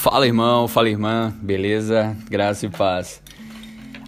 Fala irmão, fala irmã, beleza? Graça e paz.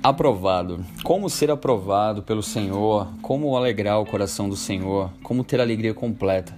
Aprovado. Como ser aprovado pelo Senhor? Como alegrar o coração do Senhor? Como ter alegria completa?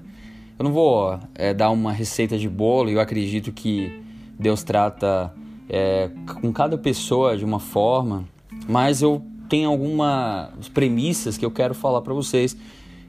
Eu não vou é, dar uma receita de bolo, eu acredito que Deus trata é, com cada pessoa de uma forma, mas eu tenho algumas premissas que eu quero falar para vocês,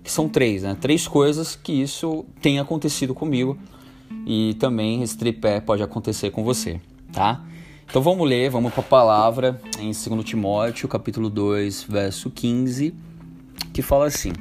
que são três, né? Três coisas que isso tem acontecido comigo e também esse tripé pode acontecer com você, tá? Então vamos ler, vamos para a palavra em 2 Timóteo, capítulo 2, verso 15, que fala assim: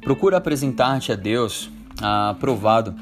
Procura apresentar-te a Deus aprovado,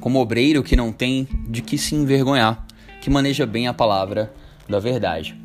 como obreiro que não tem de que se envergonhar, que maneja bem a palavra da verdade.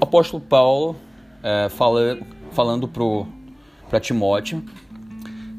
O apóstolo Paulo é, fala, falando para Timóteo,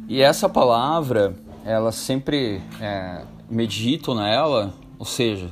e essa palavra ela sempre é, medito nela, ou seja,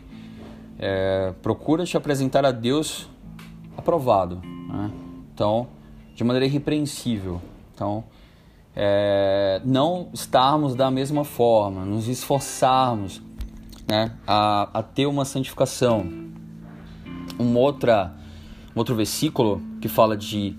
é, procura te apresentar a Deus aprovado, né? então de maneira irrepreensível. Então, é, não estarmos da mesma forma, nos esforçarmos né, a, a ter uma santificação. Um, outra, um outro versículo que fala de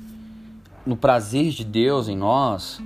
no prazer de Deus em nós,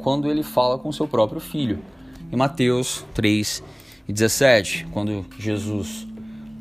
quando ele fala com seu próprio filho. Em Mateus 3 e 17, quando Jesus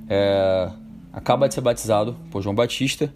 é, acaba de ser batizado por João Batista,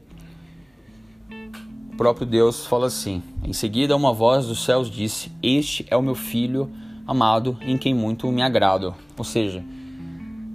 o próprio Deus fala assim: Em seguida, uma voz dos céus disse: Este é o meu filho amado, em quem muito me agrado. Ou seja,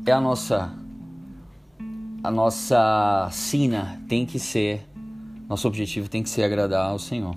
é a nossa a nossa sina tem que ser nosso objetivo tem que ser agradar ao Senhor,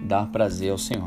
dar prazer ao Senhor.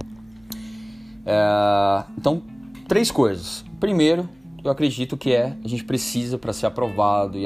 É, então, três coisas. Primeiro, eu acredito que é a gente precisa para ser aprovado e,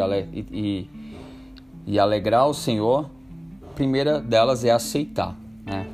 e, e, alegrar o Senhor. Primeira delas é aceitar, né?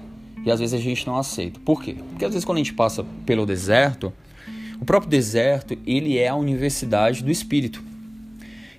E às vezes a gente não aceita. Por quê? Porque às vezes quando a gente passa pelo deserto, o próprio deserto ele é a universidade do Espírito.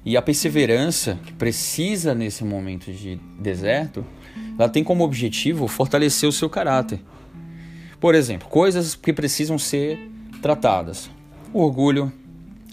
E a perseverança que precisa nesse momento de deserto, ela tem como objetivo fortalecer o seu caráter. Por exemplo, coisas que precisam ser tratadas: orgulho,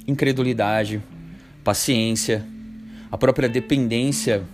incredulidade, paciência, a própria dependência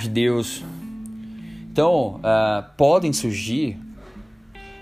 de Deus. Então, uh, podem surgir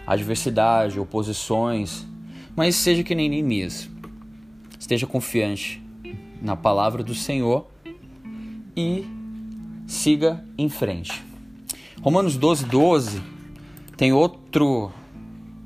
adversidade, oposições, mas seja que nem Neemias. Esteja confiante na palavra do Senhor e siga em frente. Romanos 12, 12 tem outro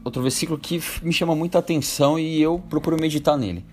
outro versículo que me chama muita atenção e eu procuro meditar nele.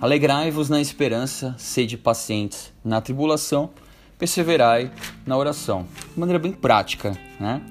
Alegrai-vos na esperança, sede pacientes na tribulação, perseverai na oração. De maneira bem prática, né?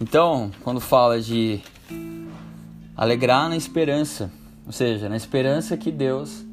Então, quando fala de alegrar na esperança, ou seja, na esperança que Deus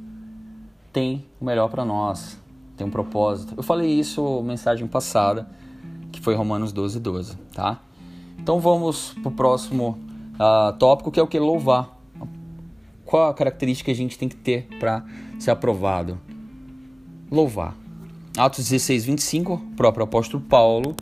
tem o melhor para nós, tem um propósito. Eu falei isso mensagem passada, que foi Romanos 12, 12, tá? Então vamos pro próximo uh, tópico, que é o que? Louvar. Qual a característica que a gente tem que ter para ser aprovado? Louvar. Atos 16, 25, o próprio apóstolo Paulo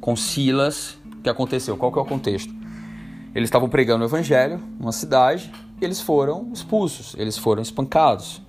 com Silas, o que aconteceu? Qual que é o contexto? Eles estavam pregando o evangelho numa cidade e eles foram expulsos, eles foram espancados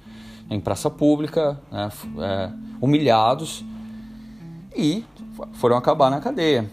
em praça pública, né, é, humilhados e foram acabar na cadeia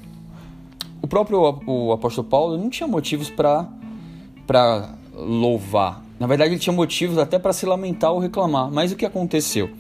o próprio o apóstolo Paulo não tinha motivos para louvar. Na verdade, ele tinha motivos até para se lamentar ou reclamar. Mas o que aconteceu?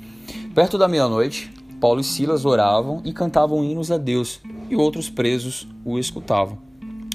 Perto da meia-noite, Paulo e Silas oravam e cantavam hinos a Deus, e outros presos o escutavam.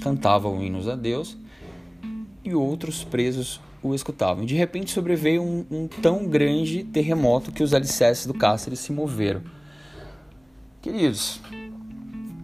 Cantavam hinos a Deus e outros presos o escutavam. E de repente sobreveio um, um tão grande terremoto que os alicerces do cárcere se moveram. Queridos,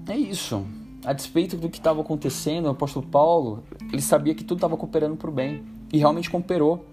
é isso a despeito do que estava acontecendo, o apóstolo Paulo, ele sabia que tudo estava cooperando para o bem. E realmente cooperou.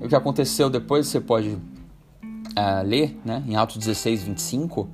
O que aconteceu depois, você pode uh, ler, né, em Atos 16, 25,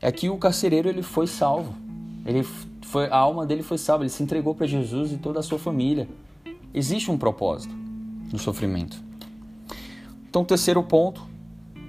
é que o carcereiro ele foi salvo. Ele foi, a alma dele foi salva, ele se entregou para Jesus e toda a sua família. Existe um propósito no sofrimento. Então, o terceiro ponto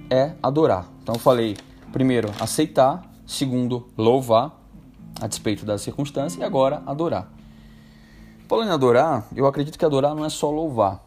é adorar. Então, eu falei, primeiro, aceitar. Segundo, louvar a despeito da circunstância, e agora adorar. Falando em adorar, eu acredito que adorar não é só louvar.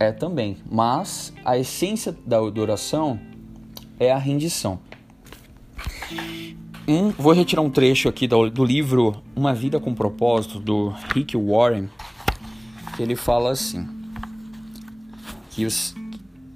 É também, mas a essência da adoração é a rendição. Um, vou retirar um trecho aqui do, do livro Uma Vida com Propósito, do Rick Warren, que ele fala assim, que os,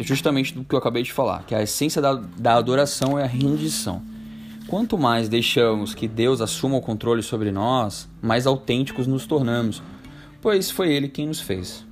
justamente do que eu acabei de falar, que a essência da, da adoração é a rendição. Quanto mais deixamos que Deus assuma o controle sobre nós, mais autênticos nos tornamos, pois foi Ele quem nos fez.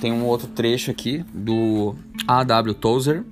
Tem um outro trecho aqui do A.W. Tozer,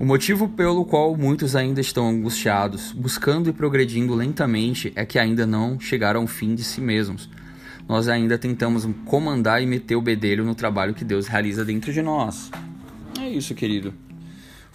o motivo pelo qual muitos ainda estão angustiados, buscando e progredindo lentamente, é que ainda não chegaram ao fim de si mesmos. Nós ainda tentamos comandar e meter o bedelho no trabalho que Deus realiza dentro de nós. É isso, querido.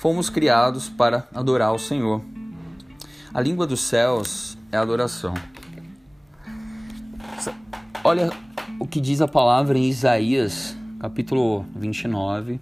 Fomos criados para adorar o Senhor. A língua dos céus é adoração. Olha o que diz a palavra em Isaías, capítulo 29,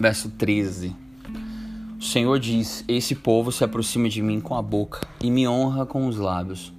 verso 13. O Senhor diz: Esse povo se aproxima de mim com a boca e me honra com os lábios,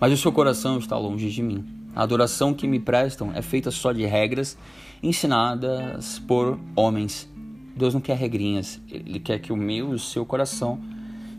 mas o seu coração está longe de mim. A adoração que me prestam é feita só de regras ensinadas por homens. Deus não quer regrinhas, Ele quer que o meu e o seu coração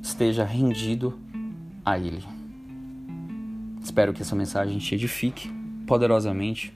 esteja rendido a Ele. Espero que essa mensagem te edifique poderosamente.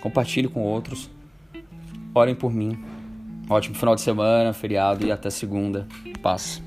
Compartilhe com outros. Orem por mim. Ótimo final de semana, feriado e até segunda. Paz.